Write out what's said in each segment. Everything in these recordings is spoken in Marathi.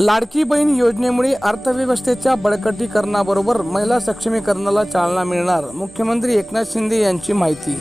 लाडकी बहीण योजनेमुळे अर्थव्यवस्थेच्या बळकटीकरणाबरोबर महिला सक्षमीकरणाला चालना मिळणार मुख्यमंत्री एकनाथ शिंदे यांची माहिती.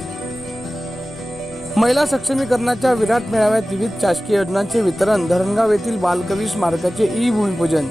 महिला सक्षमीकरणाच्या विराट मेळाव्यात विविध शासकीय योजनांचे वितरण धरणगाव येथील बालकवी स्मारकाचे ई भूमिपूजन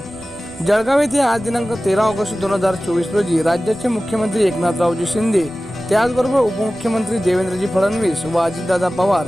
जळगाव येथे आज दिनांक तेरा ऑगस्ट दोन हजार चोवीस रोजी राज्याचे मुख्यमंत्री एकनाथरावजी शिंदे त्याचबरोबर उपमुख्यमंत्री देवेंद्रजी फडणवीस व अजितदादा पवार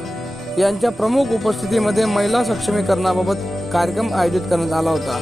यांच्या प्रमुख उपस्थितीमध्ये महिला सक्षमीकरणाबाबत कार्यक्रम आयोजित करण्यात आला होता.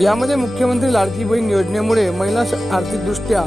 यामध्ये मुख्यमंत्री लाडकी बहीण योजनेमुळे महिला आर्थिकदृष्ट्या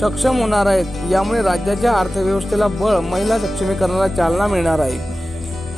सक्षम होणार आहेत. यामुळे राज्याच्या अर्थव्यवस्थेला बळ महिला सक्षमीकरणाला चालना मिळणार आहे.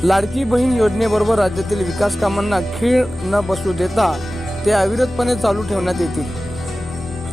लाडकी बहीण योजनेबरोबर राज्यातील विकास कामांना खीळ न बसू देता ते अविरतपणे चालू ठेवण्यात येतील.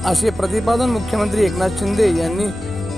असे प्रतिपादन मुख्यमंत्री एकनाथ शिंदे यांनी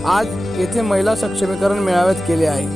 आज येथे महिला सक्षमीकरण मेळाव्यात केले आहे.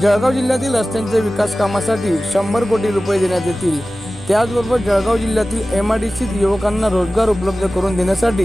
जळगाव जिल्ह्यातील रस्त्यांच्या विकास कामासाठी शंभर कोटी रुपये देण्यात येतील. त्याचबरोबर जळगाव जिल्ह्यातील एम आय डी सीत युवकांना रोजगार उपलब्ध करून देण्यासाठी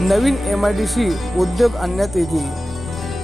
नवीन एम आय डी सी उद्योग आणण्यात येतील.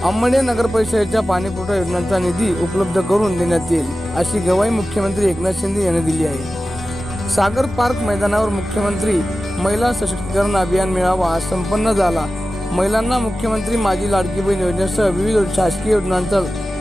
अंमडे नगर परिषदेच्या पाणीपुरवठा योजनांचा निधी उपलब्ध करून देण्यात येईल अशी गवाही मुख्यमंत्री एकनाथ शिंदे यांनी दिली आहे. सागर पार्क मैदानावर मुख्यमंत्री महिला सशक्तीकरण अभियान मेळावा आज संपन्न झाला. महिलांना मुख्यमंत्री माझी लाडकी बहीण योजनेसह विविध शासकीय योजनांचा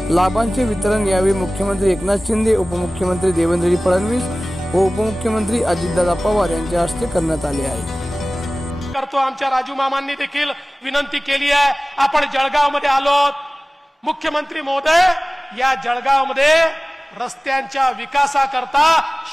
लाभांचे वितरण यावेळी मुख्यमंत्री एकनाथ शिंदे उपमुख्यमंत्री देवेंद्रजी फडणवीस व उपमुख्यमंत्री अजितदादा पवार यांच्या हस्ते करण्यात आले आहे. करतो आमच्या राजू मामांनी देखील विनंती केली आहे. आपण जळगावमध्ये आलोत मुख्यमंत्री महोदय या जळगावमध्ये रस्त्यांच्या विकासाकरता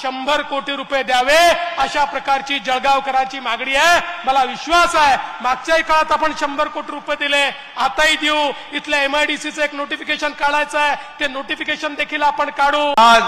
शंभर कोटी रुपये द्यावे अशा प्रकारची जळगावकरांची मागणी आहे. मला विश्वास आहे मागच्याही काळात आपण शंभर कोटी रुपये दिले. आताही देऊ. इथल्या एमआयडीसीचं एक नोटिफिकेशन काढायचं आहे. ते नोटिफिकेशन देखील आपण काढू. आज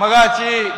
मगाची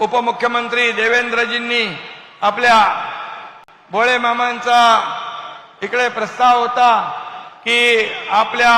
उपमुख्यमंत्री देवेंद्रजींनी आपल्या भोळे मामांचा इकडे प्रस्ताव होता की आपल्या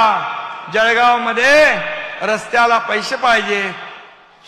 जळगावमध्ये रस्त्याला पैसे पाहिजे.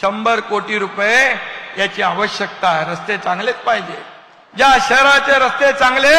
शंभर कोटी रुपये याची आवश्यकता आहे. रस्ते चांगलेच पाहिजे. ज्या शहराचे रस्ते चांगले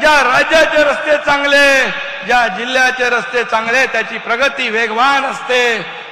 ज्या राज्याचे रस्ते चांगले ज्या जिल्ह्याचे रस्ते चांगले त्याची प्रगती वेगवान असते.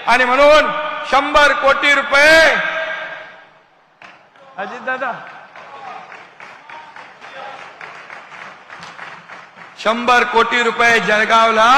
आणि म्हणून शंभर कोटी रुपये अजित दादा. शंभर कोटी रुपये जळगावला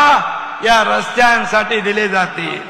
या रस्त्यांसाठी दिले जातील.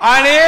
आणि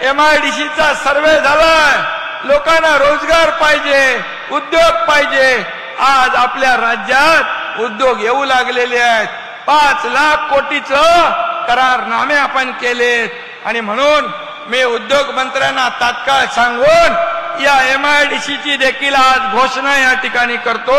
एमआयडीसीचा सर्वे झालाय. लोकांना रोजगार पाहिजे उद्योग पाहिजे. आज आपल्या राज्यात उद्योग येऊ लागलेले आहेत. पाच लाख कोटीचं करारनामे आपण केलेत. आणि म्हणून मी उद्योग मंत्र्यांना तात्काळ सांगून या एमआयडीसीची देखील आज घोषणा या ठिकाणी करतो.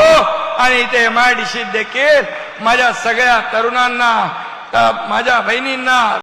आणि इथे एमआयडीसी देखील माझ्या सगळ्या तरुणांना माझ्या बहिणींना